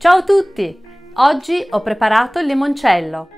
Ciao a tutti! Oggi ho preparato il limoncello.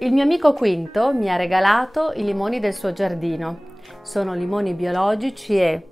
Il mio amico Quinto mi ha regalato i limoni del suo giardino. Sono limoni biologici e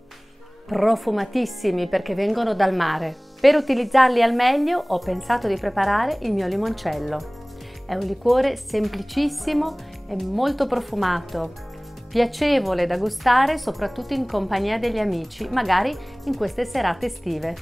profumatissimi perché vengono dal mare. Per utilizzarli al meglio ho pensato di preparare il mio limoncello. È un liquore semplicissimo e molto profumato, piacevole da gustare soprattutto in compagnia degli amici, magari in queste serate estive.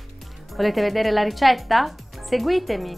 Volete vedere la ricetta? Seguitemi!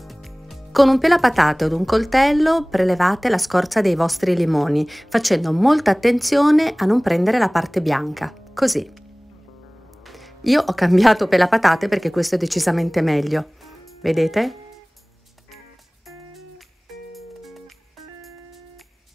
Con un pelapatate o un coltello prelevate la scorza dei vostri limoni, facendo molta attenzione a non prendere la parte bianca, così. Io ho cambiato pelapatate perché questo è decisamente meglio. Vedete?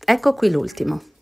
Ecco qui l'ultimo.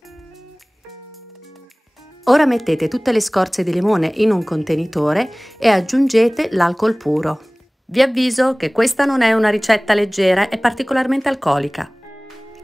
Ora mettete tutte le scorze di limone in un contenitore e aggiungete l'alcol puro. Vi avviso che questa non è una ricetta leggera e particolarmente alcolica.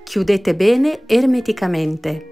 Chiudete bene ermeticamente.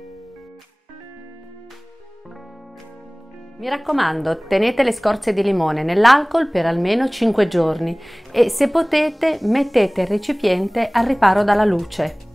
Mi raccomando, tenete le scorze di limone nell'alcol per almeno 5 giorni e se potete mettete il recipiente al riparo dalla luce.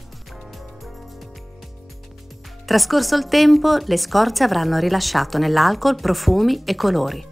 Trascorso il tempo, le scorze avranno rilasciato nell'alcol profumi e colori.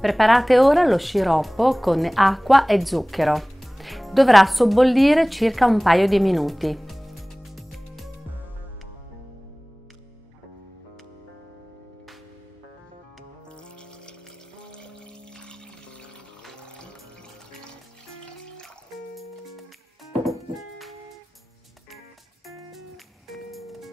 Preparate ora lo sciroppo con acqua e zucchero. Dovrà sobbollire circa un paio di minuti.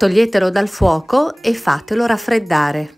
Toglietelo dal fuoco e fatelo raffreddare.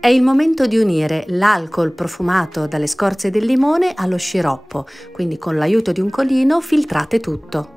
È il momento di unire l'alcol profumato dalle scorze del limone allo sciroppo, quindi con l'aiuto di un colino filtrate tutto.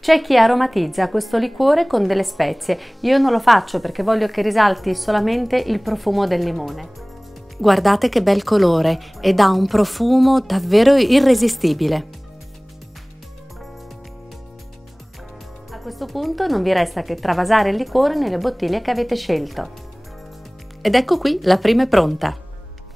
C'è chi aromatizza questo liquore con delle spezie, io non lo faccio perché voglio che risalti solamente il profumo del limone. Guardate che bel colore e dà un profumo davvero irresistibile. A questo punto non vi resta che travasare il liquore nelle bottiglie che avete scelto. Ed ecco qui, la prima è pronta.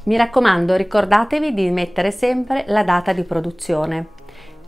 Mi raccomando, ricordatevi di mettere sempre la data di produzione.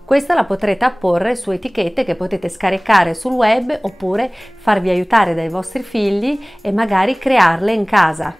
Questa la potrete apporre su etichette che potete scaricare sul web oppure farvi aiutare dai vostri figli e magari crearle in casa.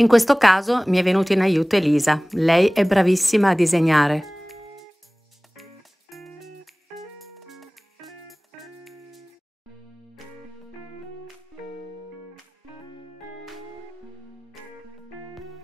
In questo caso mi è venuta in aiuto Elisa, lei è bravissima a disegnare.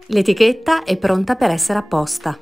L'etichetta è pronta per essere apposta.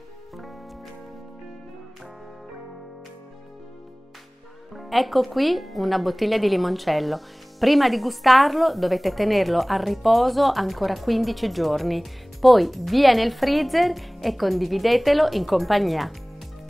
Ecco qui una bottiglia di limoncello. Prima di gustarlo dovete tenerlo a riposo ancora 15 giorni, poi via nel freezer e condividetelo in compagnia.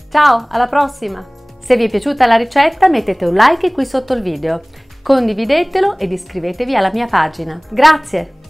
Ciao, alla prossima! Se vi è piaciuta la ricetta mettete un like qui sotto il video, condividetelo ed iscrivetevi alla mia pagina. Grazie!